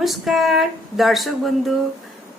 নমস্কার, দর্শক বন্ধু,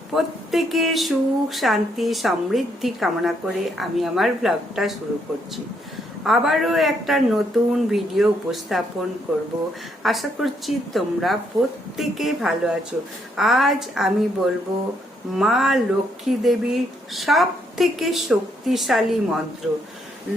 প্রত্যেকে সুখ, শান্তি, সমৃদ্ধি কামনা করে আমি আমার ব্লগটা শুরু করছি। আবারও একটা নতুন ভিডিও উপস্থাপন করব। আশা করছি তোমরা প্রত্যেকে ভালো আছো। আজ আমি বলব মা লক্ষ্মী দেবীর সব থেকে শক্তিশালী মন্ত্র।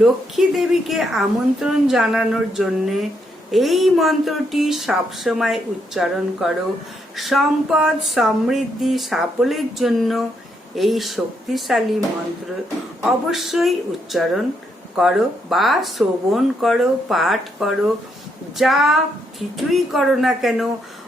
লক্ষ্মী দেবীকে আমন্ত্রণ জানানোর জন্যে এই মন্ত্রটি সবসময় উচ্চারণ করো। সম্পদ, সমৃদ্ধি, সাফল্যের জন্য এই শক্তিশালী মন্ত্র অবশ্যই উচ্চারণ করো বা শ্রবণ করো, পাঠ করো। যা কিছুই করো না কেন,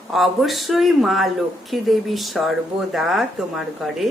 অবশ্যই মা লক্ষ্মী দেবী সর্বদা তোমার ঘরে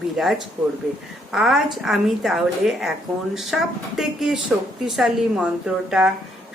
বিরাজ করবে। আজ আমি তাহলে এখন সব থেকে শক্তিশালী মন্ত্রটা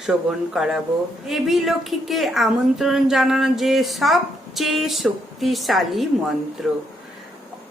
শ্রবণ করাবো। দেবী লক্ষ্মীকে আমন্ত্রণ জানানো যে সবচেয়ে শক্তিশালী মন্ত্র।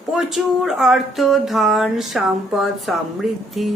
প্রচুর অর্থ, ধন, সম্পদ, সমৃদ্ধি,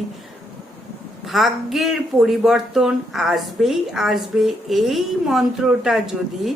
ভাগ্যের পরিবর্তন আসবেই আসবে। এই মন্ত্রটা যদি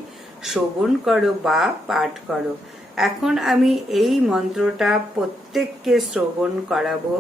শ্রবণ করো বা পাঠ করো, এখন আমি এই মন্ত্রটা প্রত্যেককে শ্রবণ করাবো।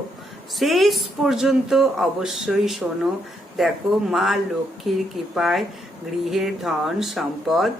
শেষ পর্যন্ত অবশ্যই শোনো। দেখো, মা লক্ষ্মীর কৃপায় গৃহে ধন সম্পদ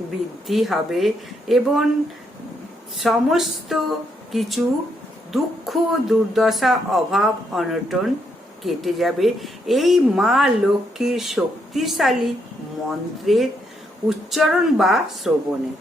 বৃদ্ধি হবে এবং সমস্ত কিছু দুঃখ, দুর্দশা, অভাব, অনটন কেটে যাবে। এই মা লক্ষ্মীর শক্তিশালী মন্ত্রের উচ্চারণ বা শ্রবণে।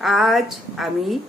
আজ আমি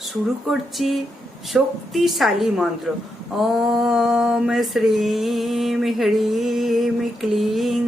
শুরু করছি শক্তিশালী মন্ত্র। ওম শ্রীম হ্রিম ক্লিং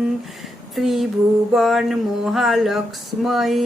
ত্রিভুবন মহালক্ষ্মী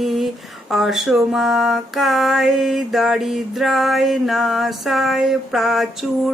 অসমাকায় দারিদ্রায় নাশায় প্রাচুর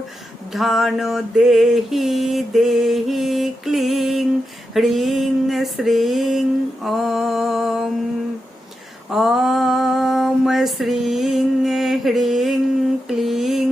ধন দেহি দেহি ক্লিং হ্রিং শ্রীং ওম ওম শ্রীং হ্রিং ক্লিং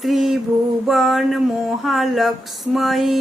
ত্রিভুবন মহালক্ষ্মী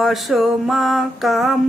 অসমাকাম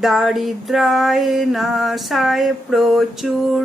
দারিদ্রায় নাশায় প্রচুর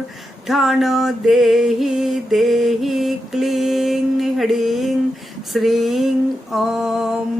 ধন দেহি দেহি ক্লিং হ্রিং শ্রীং ওম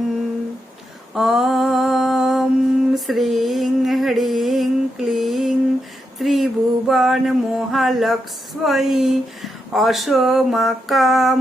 ওম শ্রীং হ্রিং ক্লিং ত্রিভুবন মহালক্ষ্মী অসমাকাম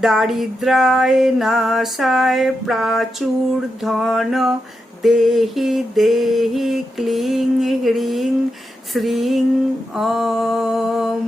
দারিদ্রায় নাশায় প্রাচুর ধন দেহি দেহি ক্লিং হ্রিং শ্রীং ওম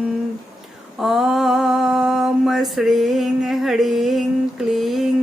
ওম শ্রীং হ্রিং ক্লিং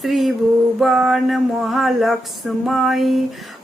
ত্রিভুবন মহালক্ষ্মী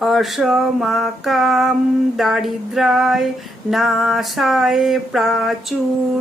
অসমাকাম দারিদ্রায় নাশায় প্রাচুর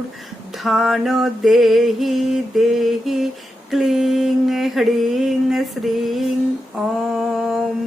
ধন দেহি দেহি ক্লিং হ্রিং শ্রীং ওম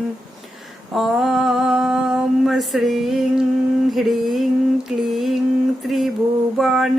ওম শ্রীং হ্রিং ক্লিং ত্রিভুবন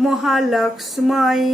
মহালক্ষ্মী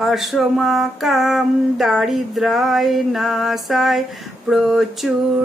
অসমাকাম দারিদ্রায় নাশায় প্রচুর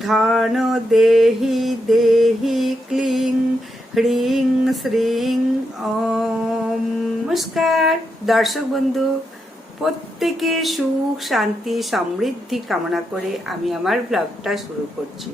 ধন দেহি দেহি ক্লিং হ্রিং শ্রীং ওম। নমস্কার। দর্শক বন্ধু প্রত্যেকে সুখ শান্তি সমৃদ্ধি কামনা করে আমি আমার ব্লগটা শুরু করছি।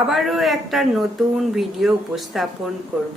আবারও একটা নতুন ভিডিও উপস্থাপন করব।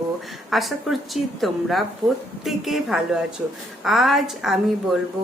আশা করছি তোমরা প্রত্যেকে ভালো আছো। আজ আমি বলব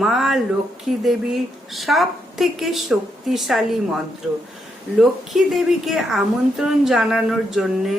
মা লক্ষ্মী দেবীর সব থেকে শক্তিশালী মন্ত্র। লক্ষ্মী দেবীকে আমন্ত্রণ জানানোর জন্যে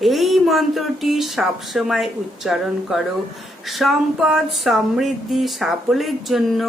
এই মন্ত্রটি সবসময় উচ্চারণ করো। সম্পদ, সমৃদ্ধি, সাফল্যের জন্য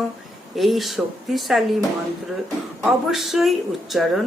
এই শক্তিশালী মন্ত্র অবশ্যই উচ্চারণ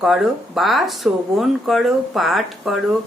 করো বা শ্রবণ করো, পাঠ করো।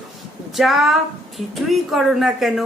যা কিছুই করো না কেন,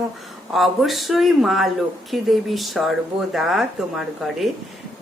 অবশ্যই মা লক্ষ্মী দেবী সর্বদা তোমার ঘরে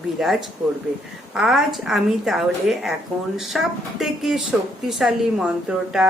বিরাজ করবে। আজ আমি তাহলে এখন সব থেকে শক্তিশালী মন্ত্রটা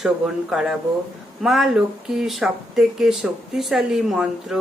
শ্রবণ করাবো। মা লক্ষ্মীর সব থেকে শক্তিশালী মন্ত্র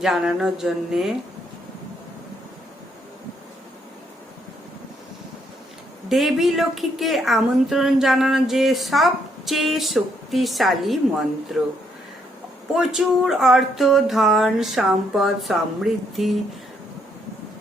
জানানোর জন্যে দেবী লক্ষ্মীকে আমন্ত্রণ জানানো যে সবচেয়ে শক্তিশালী মন্ত্র। প্রচুর অর্থ, ধন, সম্পদ, সমৃদ্ধি,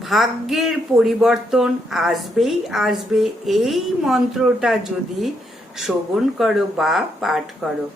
ভাগ্যের পরিবর্তন আসবেই আসবে। এই মন্ত্রটা যদি শ্রবণ করো বা পাঠ করো।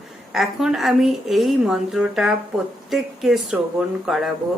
এখন আমি এই মন্ত্রটা প্রত্যেককে শ্রবণ করাবো।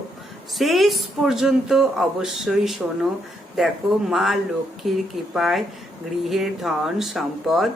শেষ পর্যন্ত অবশ্যই শোনো, দেখো মা লক্ষ্মীর কৃপায় গৃহে ধন সম্পদ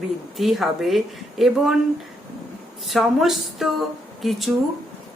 বৃদ্ধি হবে এবং সমস্ত কিছু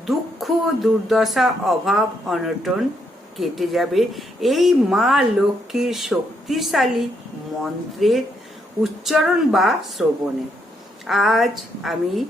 দুঃখ, দুর্দশা, অভাব, অনটন কেটে যাবে। এই মা লক্ষ্মীর শক্তিশালী মন্ত্রের উচ্চারণ বা শ্রবণে। আজ আমি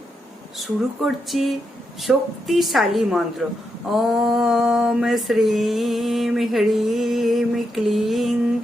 শুরু করছি শক্তিশালী মন্ত্র। ওম শ্রীম হ্রিম ক্লিং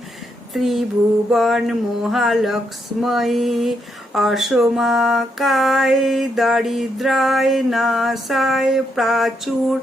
ত্রিভুবন মহালক্ষ্মী অসমাকায় দারিদ্রায় নাশায় প্রাচুর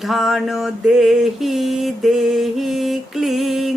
ধন দেহি দেহি ক্লিং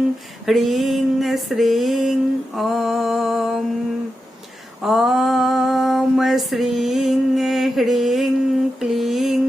হ্রিং শ্রীং ওম ॐ श्रीं ह्रीं क्लीं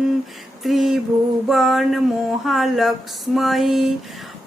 त्रिभुवनमहालक्ष्मै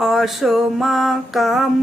অসমাকাম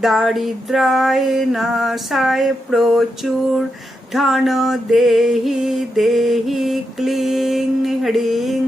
দারিদ্রায় নাশায় প্রচুর ধন দেহি দেহি ক্লিং হ্রিং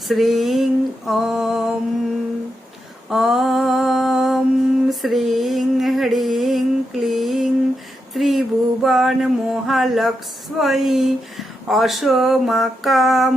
শ্রীং ওম ওম শ্রীং হ্রিং ক্লিং ত্রিভুবন মহালক্ষ্মী অসমাকাম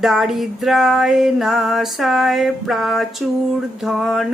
দারিদ্রায় নাশায় প্রাচুর ধন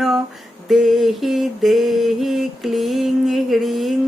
দেহি দেহি ক্লিং হ্রিং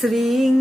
শ্রিং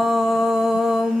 অম।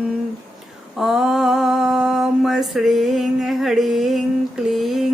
অম শ্রীং হ্রিং ক্লিং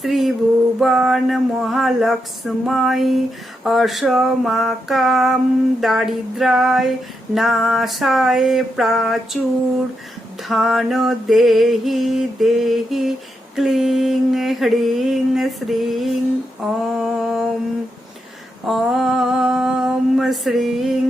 ত্রিভুবন মহালক্ষ্মী অসমাকাম দারিদ্রায় নাশায় প্রাচুর ধন দেহি দেহি ক্লিং হ্রিং শ্রীং ওম ॐ श्रीं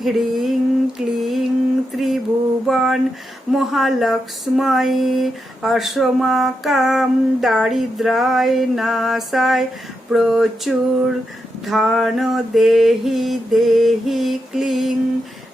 ह्रीं क्लीं त्रिभुवन মহালক্ষ্মী অসমাকাম দারিদ্রায় নাশায় প্রচুর ধন দেহি দেহি ক্লিং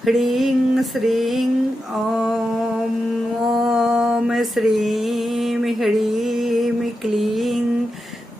হ্রিং শ্রীং ॐ ॐ শ্রীं হ্রিং ক্লিং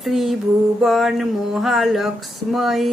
ত্রিভুবন মহালক্ষ্মী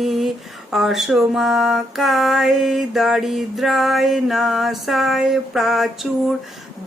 অসমাকায় দারিদ্রায় নাশায় প্রাচুর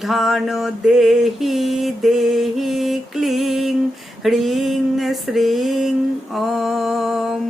ধন দেহি দেহি ক্লিং হ্রিং শ্রীং ওম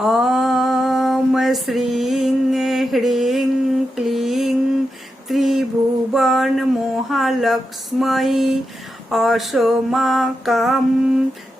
ॐ श्रीं ह्रीं क्लीं ত্রিভুবন মহালক্ষ্মী অসমাকাম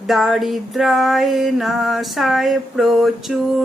দারিদ্রায় নাশায় প্রচুর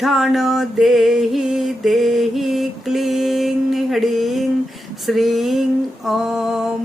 ধন দেহি দেহি ক্লিং হ্রিং শ্রীং ওম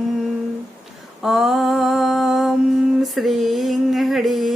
ॐ শ্রীং হ্রিং ক্লিং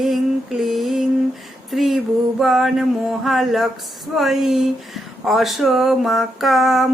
ত্রিভুবন মহালক্ষ্মী অসমাকাম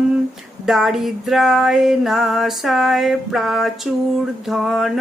দারিদ্রায় নাশায় প্রাচুর ধন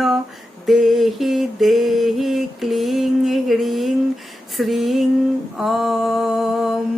দেহি দেহি ক্লিং হ্রিং শ্রীং ওম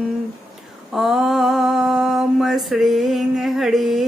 ॐ শ্রীং হ্রিং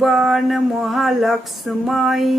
ত্রিভুবন মহালক্ষ্মী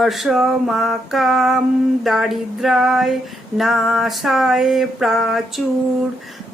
অসমাকাম দারিদ্রায় নাশায় প্রাচুর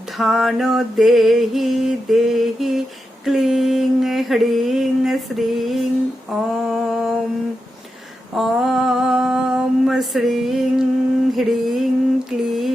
ধন দেহি দেহি ক্লিং হ্রিং শ্রীং ওম। ॐ শ্রীং হ্রিং ক্লিং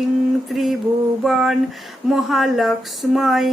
ত্রিভুবন মহালক্ষ্মী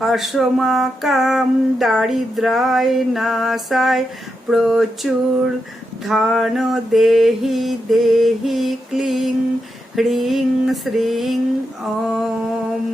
অসমাকাম দারিদ্রায় নাশায় প্রচুর ধন দেহি দেহি ক্লিং হ্রিং শ্রীং ওম।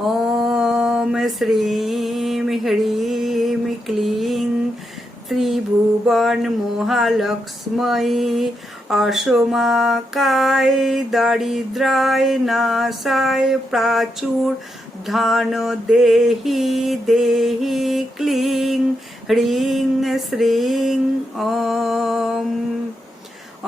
ॐ শ্রীং হ্রিং ক্লিং ত্রিভুবন মহালক্ষ্মী অসমাকায় দরিদ্রায় নাশায় প্রাচুর ধন দেহি দেহি ক্লিং হ্রিং শ্রীং ওম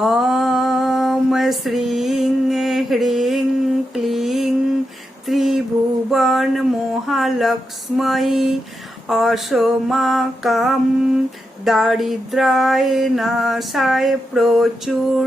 ওম শ্রীং হ্রিং ক্লিং ত্রিভুবন মহালক্ষ্মী অসমাকাম দারিদ্রায় নাশায় প্রচুর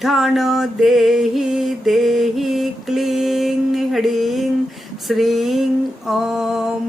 ধন দেহি দেহি ক্লিং হ্রিং শ্রিং ওম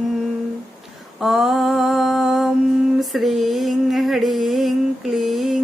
ওম শ্রীং হ্রিং ক্লিং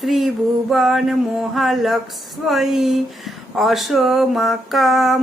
ত্রিভুবন মহালক্ষ্মী অসমাকাম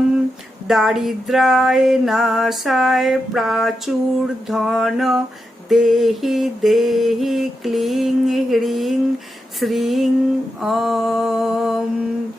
দারিদ্রায় নাশায় প্রাচুর ধন, দেহি দেহি ক্লিং হ্রিং শ্রিং অম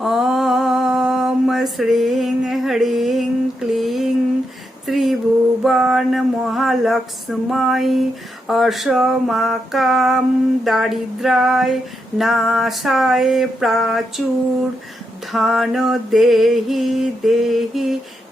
অম শ্রীং হ্রিং ক্লিং ত্রিভুবন মহালক্ষ্মী অসমাকাম দারিদ্রায় নাশায় প্রাচুর ধন দেহি দেহি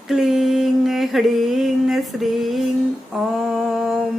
ক্লিং হ্রিং শ্রীং ওম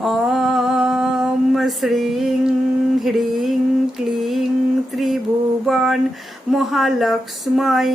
ॐ श्रीं ह्रीं क्लीं त्रिभुवन महालक्ष्मै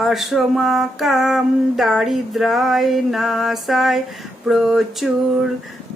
অসমাকাম দারিদ্রায় নাশায় প্রচুর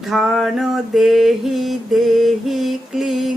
ধন দেহি দেহি ক্লিং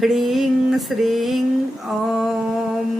হ্রিং শ্রীং ওম।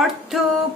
অর্থ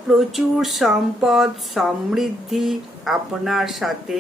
প্রচুর সম্পদ সমৃদ্ধি আপনার সাথে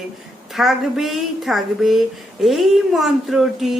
থাকবেই থাকবে। এই মন্ত্রটি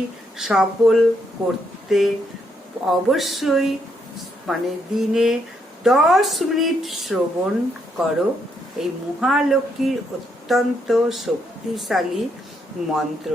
সফল করতে অবশ্যই মানে দিনে দশ মিনিট শ্রবণ করো। এই মহালক্ষ্মীর অত্যন্ত শক্তিশালী মন্ত্র।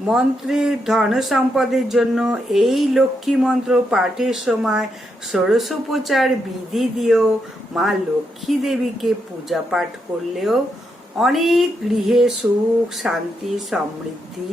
মন্ত্রের ধন সম্পদের জন্য এই লক্ষ্মী মন্ত্র পাঠের সময় ষোড়শোপচার বিধি দিয়েও মা লক্ষ্মী দেবীকে পূজা পাঠ করলেও অনেক গৃহে সুখ, শান্তি, সমৃদ্ধি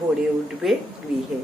ভরে উঠবে গৃহে।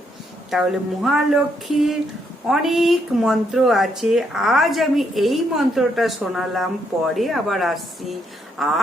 তাহলে মহালক্ষ্মীর অনেক মন্ত্র আছে। আজ আমি এই মন্ত্রটা শোনালাম, পরে আবার আসছি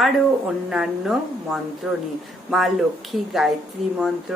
আরও অন্যান্য মন্ত্র নিয়ে। মা লক্ষ্মী গায়ত্রী মন্ত্র,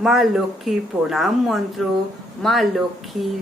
মা লক্ষ্মীর প্রণাম মন্ত্র, মা লক্ষ্মীর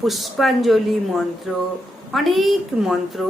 পুষ্পাঞ্জলি মন্ত্র, অনেক মন্ত্র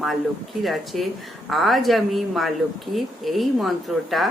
মা লক্ষ্মীর আছে। আজ আমি মা লক্ষ্মীর এই মন্ত্রটা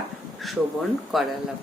শ্রবণ করালাম।